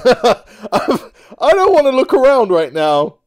I don't want to look around right now.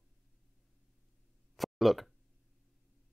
Look.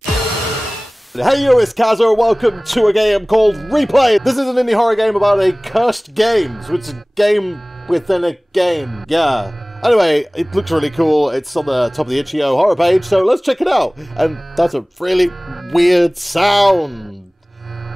Hey yo, it's Kazo, welcome to a game called Replay! This is an indie horror game about a cursed games, which a game within a game, yeah. Anyway, it looks really cool, it's on the top of the itch.io horror page, so let's check it out! And that's a really weird sound!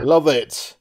Love it!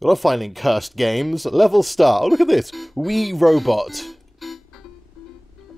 Love finding cursed games. Level start. Oh, look at this. Wii Robot.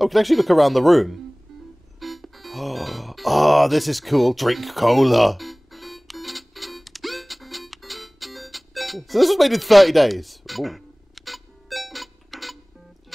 Oh, can actually look around the room. Oh, oh, this is cool. Drink cola. So this was made in 30 days. Ooh.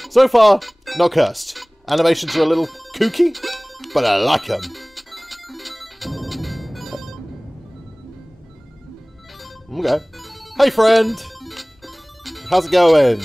So far, not cursed. Animations are a little kooky, but I like them. Okay. Hey friend! How's it going?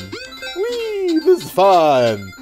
Whee! This is fun!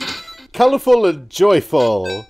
Colourful and joyful.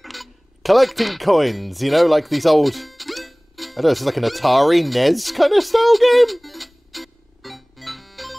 Collecting coins, you know, like these old... I don't know, this is like an Atari NES kind of style game?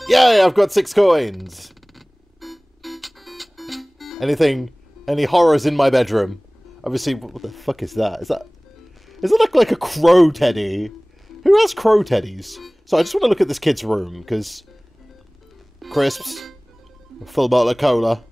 Yay, I've got six coins! Anything... Any horrors in my bedroom? Obviously, what the fuck is that? Is that, is that... Look like a crow teddy? Who has crow teddies? So I just want to look at this kid's room, because... Crisps. Full bottle of cola.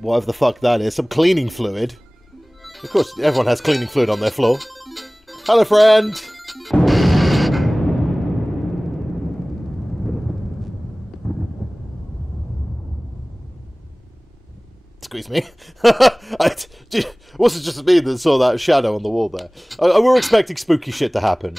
Whatever the fuck that is. Some cleaning fluid. Of course, everyone has cleaning fluid on their floor. Hello, friend! Squeeze me. I, wasn't just me that saw that shadow on the wall there. I, I were expecting spooky shit to happen.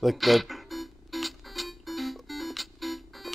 Like the...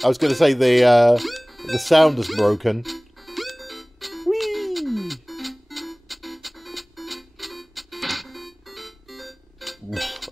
I was going to say the, uh, the sound is broken.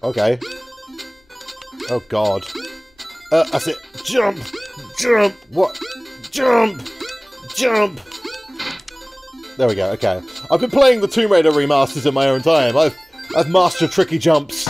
Okay. Oh god. Uh, that's it. Jump! Jump! What? Jump! Jump! There we go, okay. I've been playing the Tomb Raider remasters in my own time. I've, I've mastered tricky jumps.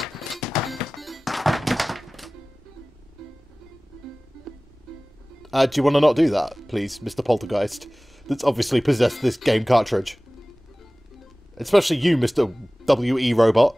Uh, do you want to not do that, please, Mr. Poltergeist? That's obviously possessed this game cartridge. Especially you, Mr. W.E. Robot.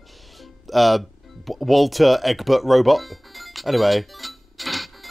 Uh, Walter Egbert Robot. Anyway.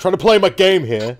Trying to play my game here.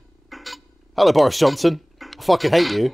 Hello, Boris Johnson. I fucking hate you.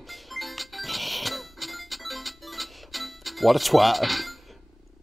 what a twat.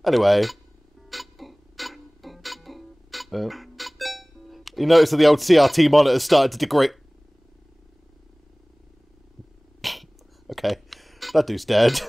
Anyway. Uh, you notice that the old CRT monitor started to degrade... Okay. That dude's dead.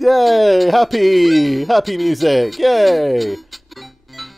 Yay! Happy! Happy music! Yay!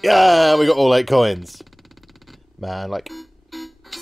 Yeah, we got all eight coins. Man, like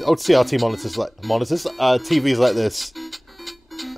old CRT monitors like monitors, uh, TVs like this.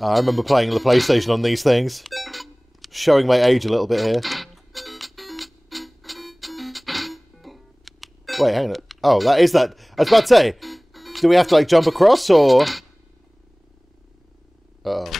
Uh, I remember playing the PlayStation on these things. Showing my age a little bit here. Wait, hang on. Oh, that is that. I was about to say, do we have to, like, jump across, or...? Oh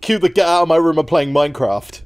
Cue the get out of my room and playing Minecraft.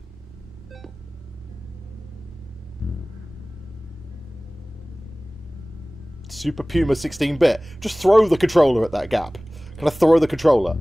Super Puma 16-bit. Just throw the controller at that gap. Can I throw the controller?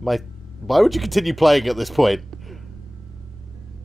My... Why would you continue playing at this point?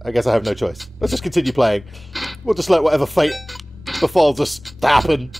I guess I have no choice. Let's just continue playing. We'll just let whatever fate befalls us happen.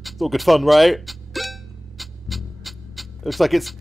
It's all good fun, right? Looks like it's...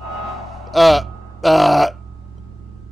Uh... Uh...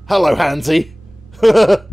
Hello, Hansy. I,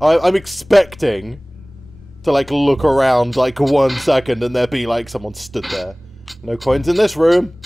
I'm expecting to, like, look around, like, one second and there be, like, someone stood there. No coins in this room.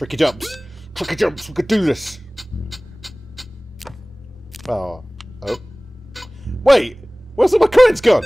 Tricky jumps. Tricky jumps. We could do this. Oh. Oh. Wait. Where's all my coins gone?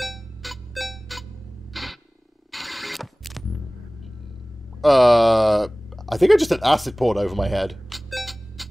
Uh, I think I just had acid poured over my head.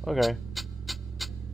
Okay.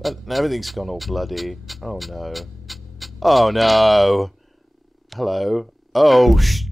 And everything's gone all bloody. Oh no. Oh no. Hello. Oh sh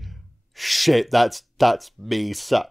shit. That's that's me. Sa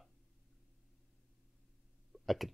I can.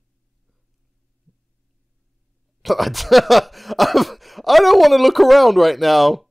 I don't want to look around right now.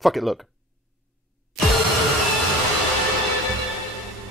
Fuck it, look.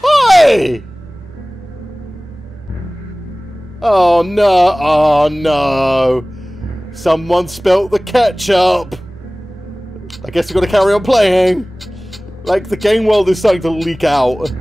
Hi! Oh no, oh no. Someone spilt the ketchup. I guess we've gotta carry on playing. Like, the game world is starting to leak out.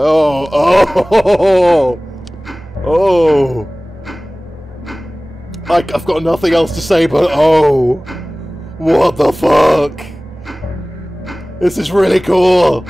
Oh, oh, oh. Like, I've got nothing else to say but oh. What the fuck? This is really cool.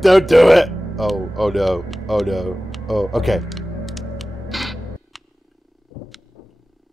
Don't do it. Oh, oh no. Oh no. Oh, okay.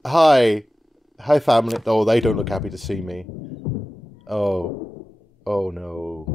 Hi. Hi, family. Oh, they don't look happy to see me. Oh. Oh no.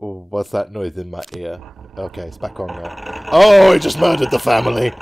Oh, what's that noise in my ear? Okay, it's back on now. Oh, he just murdered the family.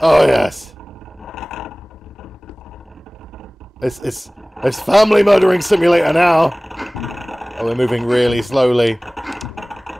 Oh, yes. It's, it's, it's family murdering simulator now. Oh, we're moving really slowly.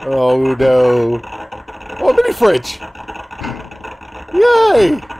Oh, no. Oh, mini fridge. Yay!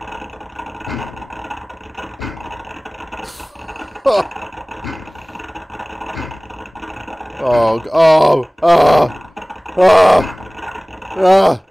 Oh, oh, oh, oh, oh.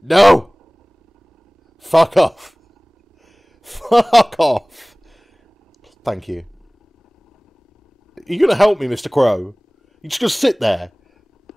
No! Fuck off. Fuck off. Thank you. Are you gonna help me, Mr. Crow? You just gonna sit there?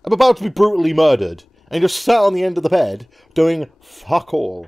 I'm about to be brutally murdered, and you just sat on the end of the bed doing fuck all.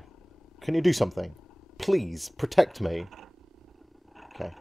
Can you do something? Please, protect me. Okay.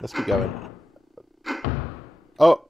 Let's keep going. Oh.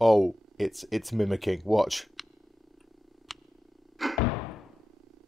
Oh, it's it's mimicking. Watch.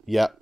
Yep.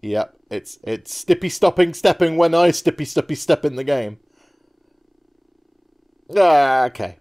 Yep. It's it's stippy stopping stepping when I stippy stippy step in the game. Ah, okay.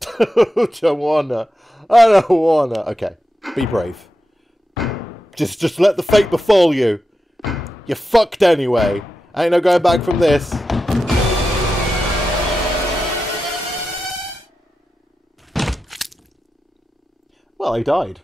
don't wanna. I don't wanna. Okay. Be brave. Just just let the fate befall you. You're fucked anyway. Ain't no going back from this. Well, he died.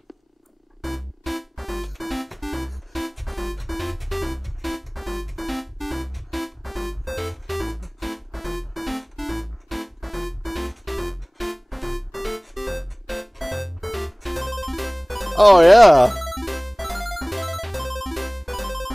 Oh yeah.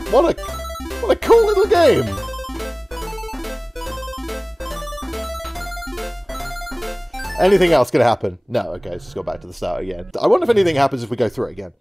What a what a cool little game. Anything else gonna happen? No. Okay, let's just go back to the start again. I wonder if anything happens if we go through it again.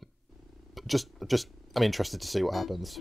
Just, just, I'm interested to see what happens.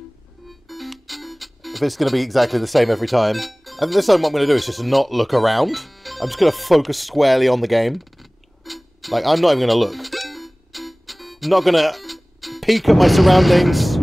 If it's gonna be exactly the same every time. And this time, what I'm gonna do is just not look around. I'm just gonna focus squarely on the game. Like, I'm not even gonna look. I'm not gonna peek at my surroundings.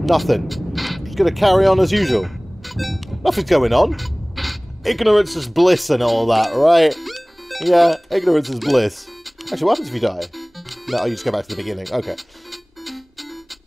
Nothing. I'm just gonna carry on as usual. Nothing's going on. Ignorance is bliss and all that, right? Yeah, ignorance is bliss. Actually, what happens if you die? No, you just go back to the beginning. Okay.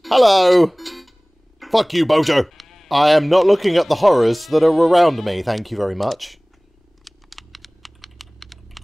Hello! Fuck you, Bojo! I am not looking at the horrors that are around me, thank you very much.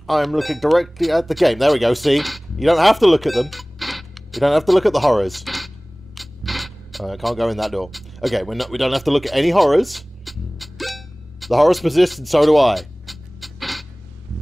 I'm looking directly at the game. There we go, see? You don't have to look at them. You don't have to look at the horrors. Uh, I can't go in that door. Okay, we're not, we don't have to look at any horrors. The horrors persist, and so do I.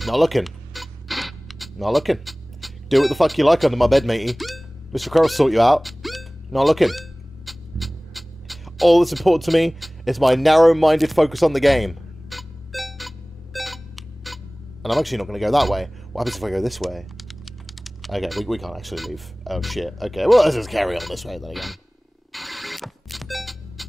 Not looking. Not looking. Do what the fuck you like under my bed, matey. Mr. Crow will sort you out. Not looking. All that's important to me is my narrow-minded focus on the game. And I'm actually not going to go that way. What happens if I go this way? Okay, we, we can't actually leave. Oh, shit. Okay, well, let's just carry on this way then again.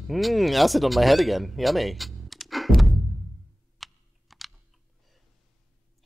Mmm, acid on my head again. Yummy.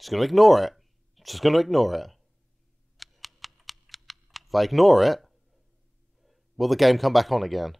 Just gonna ignore it. Just gonna ignore it. If I ignore it, will the game come back on again?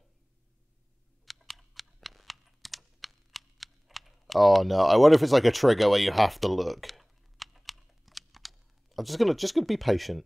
Oh no, I wonder if it's like a trigger where you have to look. I'm just gonna just gonna be patient.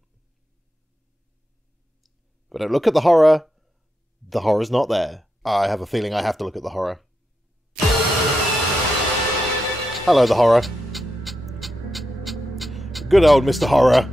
But I look at the horror, the horror's not there. I have a feeling I have to look at the horror. Hello, the horror. Good old Mr. Horror.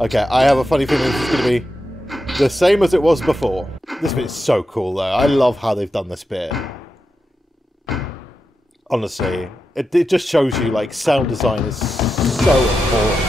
Okay, I have a funny feeling this is going to be the same as it was before. This bit is so cool, though. I love how they've done this bit. Honestly, it, it just shows you, like, sound design is so important.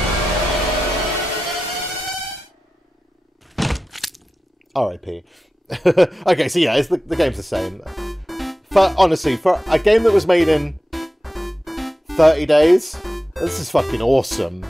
R.I.P. okay, so yeah, the, the game's the same. For, honestly, for a game that was made in 30 days, this is fucking awesome.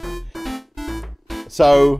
So,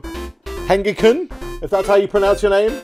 Hengikun, if that's how you pronounce your name,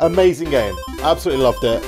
amazing game. Absolutely loved it.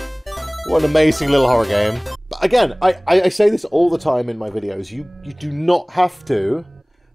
What an amazing little horror game. But again, I, I, I say this all the time in my videos. You, you do not have to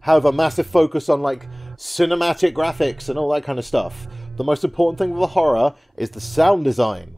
have a massive focus on like cinematic graphics and all that kind of stuff. The most important thing with a horror is the sound design.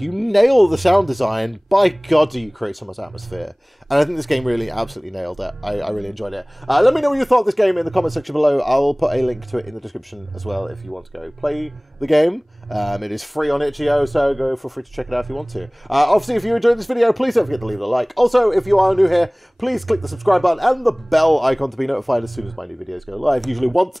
You nail the sound design, by God, do you create so much atmosphere. And I think this game really absolutely nailed it. I, I really enjoyed it. Uh, let me know what you thought of this game in the comment section below. I'll put a link to it in the description as well if you want to go play the game. Um, it is free on itch.io, so go feel free to check it out if you want to. Uh, obviously, if you enjoyed this video, please don't forget to leave a like. Also, if you are new here, please click the subscribe button and the bell icon to be notified as soon as my new videos go live, usually once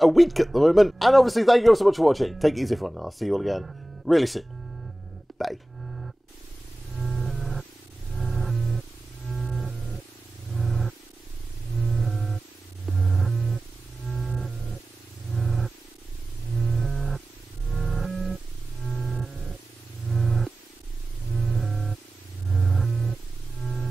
a week at the moment. And obviously, thank you all so much for watching. Take it easy, everyone. I'll see you all again really soon. Bye.